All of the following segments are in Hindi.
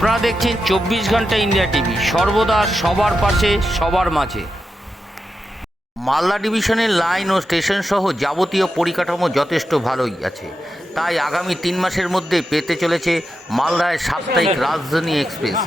আপনারা দেখছেন চব্বিশ ঘণ্টা ইন্ডিয়া টিভি, সর্বদা সবার পাশে, সবার মাঝে। মালদা ডিভিশনের লাইন ও স্টেশন সহ যাবতীয় পরিকাঠামো যথেষ্ট ভালোই আছে। তাই আগামী তিন মাসের মধ্যে পেতে চলেছে মালদায় সাপ্তাহিক রাজধানী এক্সপ্রেস।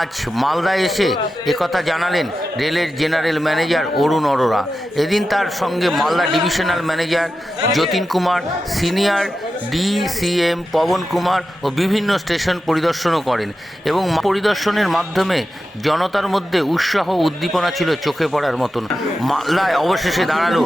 আজ মালদায় এসে একথা জানালেন রেলের জেনারেল ম্যানেজার অরুণ অরোরা। এদিন তার সঙ্গে Malda divisional manager Jatin Kumar, senior DCM Pawan Kumar ও বিভিন্ন স্টেশন পরিদর্শনও করেন এবং পরিদর্শনের মাধ্যমে জনতার মধ্যে উৎসাহ উদ্দীপনা ছিল চোখে পড়ার মতন। মালদায় অবশেষে দাঁড়াল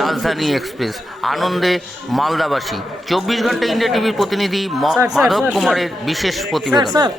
রাজধানী এক্সপ্রেস আনন্দে মালদাবাসী। চব্বিশ ঘণ্টা ইন্ডিয়া টিভির প্রতিনিধি মাধব কুমারের বিশেষ প্রতিবেদন। স্যার।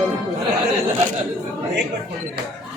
सब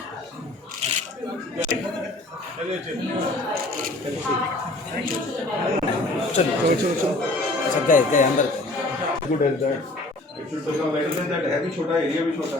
है भी छोटा एरिया भी छोटा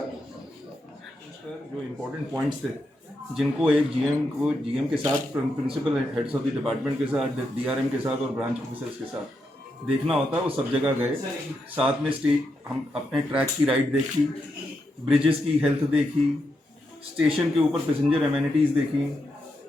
जो इम्पोर्टेंट पॉइंट्स थे जिनको एक जीएम को जीएम के साथ principal heads of the department के साथ डीआरएम के साथ और ब्रांच ऑफिसर्स के साथ। देखना होता है वो सब जगह गए। साथ में स्टे हम अपने ट्रैक की राइड देखी ब्रिजेस की हेल्थ देखी स्टेशन के ऊपर पैसेंजर एम्यूनिटीज़ देखी।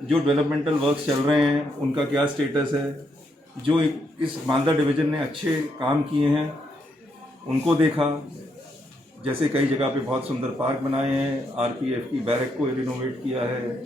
जो डेवलपमेंटल वर्क्स चल रहे हैं उनका क्या स्टेटस है? जो इस मालदा डिवीज़न ने अच्छे काम किए हैं, उनको देखा। जैसे कई जगह पे बहुत सुंदर पार्क बनाए हैं, आरपीएफ की बैरक को रिनोवेट किया है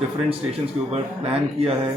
डिफरेंट स्टेशन के ऊपर प्लान किया है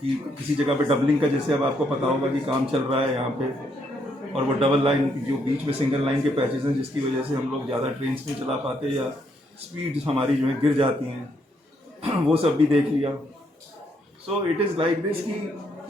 कि किसी जगह पे डबलिंग का, जैसे अब आपको पता होगा कि काम चल रहा है यहाँ पे, और वो डबल लाइन जो बीच में सिंगल लाइन के पैचेज हैं, जिसकी वजह से हम लोग ज़्यादा ट्रेन नहीं चला पाते या स्पीड हमारी जो है गिर जाती हैं, वो सब भी देख लिया। So it is like this कि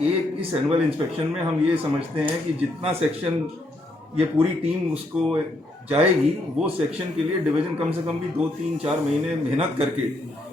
एक इस एनुअल इंस्पेक्शन में हम ये समझते हैं कि जितना सेक्शन ये पूरी टीम उसको जाएगी, वो सेक्शन के लिए डिवीज़न कम से कम भी दो, तीन, चार महीने मेहनत करके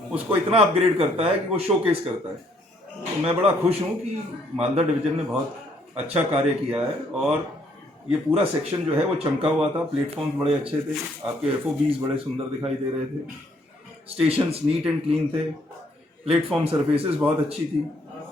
उसको इतना अपग्रेड करता है कि वो शोकेस करता है। तो मैं बड़ा खुश हूँ कि मालदा डिवीज़न ने बहुत अच्छा कार्य किया है और ये पूरा सेक्शन जो है वो चमका हुआ था। प्लेटफॉर्म्स बड़े अच्छे थे, आपके एफ़ बड़े सुंदर दिखाई दे रहे थे। स्टेशंस नीट एंड क्लीन थे। प्लेटफॉर्म सर्फेसेस बहुत अच्छी थी।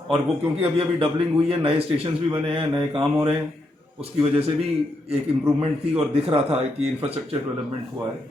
और वो क्योंकि अभी अभी डबलिंग हुई है, नए स्टेशन भी बने हैं, नए काम हो रहे हैं, उसकी वजह से भी एक इम्प्रूवमेंट थी और दिख रहा था कि इंफ्रास्ट्रक्चर डेवलपमेंट हुआ है।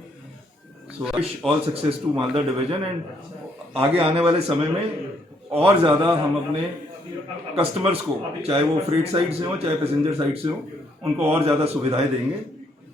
So wish all success to Malda division and आगे आने वाले समय में और ज़्यादा हम अपने कस्टमर्स को, चाहे वो फ्रेट साइड से हो, चाहे पैसेंजर साइड से हो, उनको और ज़्यादा सुविधाएँ देंगे।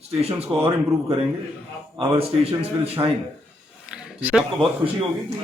स्टेशंस को और इम्प्रूव करेंगे। आवर स्टेशंस विल शाइन आपको बहुत खुशी होगी कि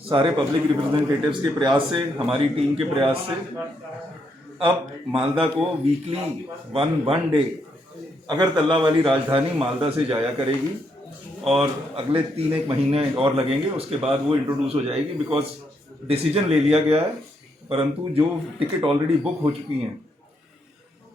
सारे पब्लिक रिप्रेजेंटेटिव्स के प्रयास से, हमारी टीम के प्रयास से, अब मालदा को weekly one one day Agartala वाली राजधानी मालदा से जाया करेगी और अगले तीन एक महीने और लगेंगे, उसके बाद वो इंट्रोड्यूस हो जाएगी बिकॉज़ डिसीज़न ले लिया गया है, परंतु जो टिकट ऑलरेडी बुक हो चुकी हैं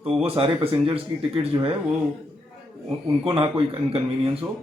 तो वो सारे पैसेंजर्स की टिकट जो है वो, उनको ना कोई इनकन्वीनियंस हो।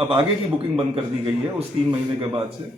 अब आगे की बुकिंग बंद कर दी गई है उस तीन महीने के बाद से।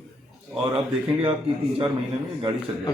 और अब देखेंगे आप कि तीन चार महीने में गाड़ी चल जाएगी।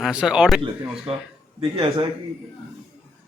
हाँ, सर और लेते हैं उसका। देखिए ऐसा है कि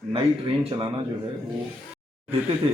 नई ट्रेन चलाना जो है वो देते थे।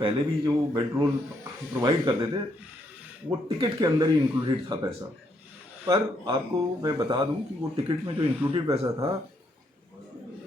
पहले भी जो पेट्रोल प्रोवाइड करते थे वो टिकट के अंदर ही इंक्लूडेड था पैसा। पर आपको मैं बता दूँ कि वो टिकट में जो इंक्लूडेड पैसा था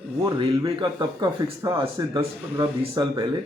वो रेलवे का तब का फिक्स था आज से दस पंद्रह बीस साल पहले।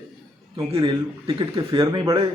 क्योंकि रेल टिकट के फेयर नहीं बढ़े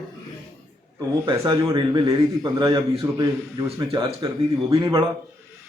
तो वो पैसा जो रेलवे ले रही थी पंद्रह या बीस रुपए जो इसमें चार्ज कर करती थी, वो भी नहीं बढ़ा।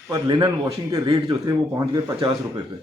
पर लिनन वॉशिंग के रेट जो थे, वो पहुँच गए पचास रुपए पे।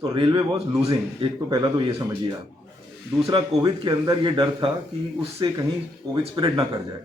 तो रेलवे वॉज़ लूजिंग एक तो पहला तो ये समझिए आप। दूसरा कोविड के अंदर ये डर था कि उससे कहीं कोविड स्प्रेड ना कर जाए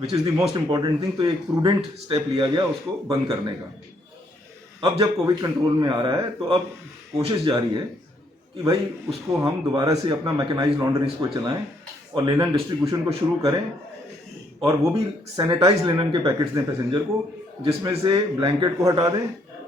which is the most important thing तो एक प्रूडेंट स्टेप लिया गया उसको बंद करने का। अब जब कोविड कंट्रोल में आ रहा है तो अब कोशिश जारी है कि भाई उसको हम दोबारा से अपना मैकेनाइज लॉन्ड्रीज को चलाएँ और लेनन डिस्ट्रीब्यूशन को शुरू करें और वो भी सैनिटाइज लेनन के पैकेट्स दें पैसेंजर को, जिसमें से ब्लैंकेट को हटा दें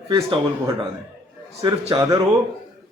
फेस टॉवल को हटा दें। सिर्फ़ चादर हो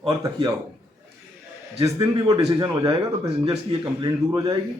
और तकिया हो। जिस दिन भी वो डिसीज़न हो जाएगा तो पैसेंजर्स की ये कंप्लेंट दूर हो जाएगी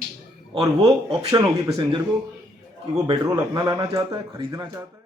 और वो ऑप्शन होगी पैसेंजर को कि वो पेट्रोल अपना लाना चाहता है, खरीदना चाहता है।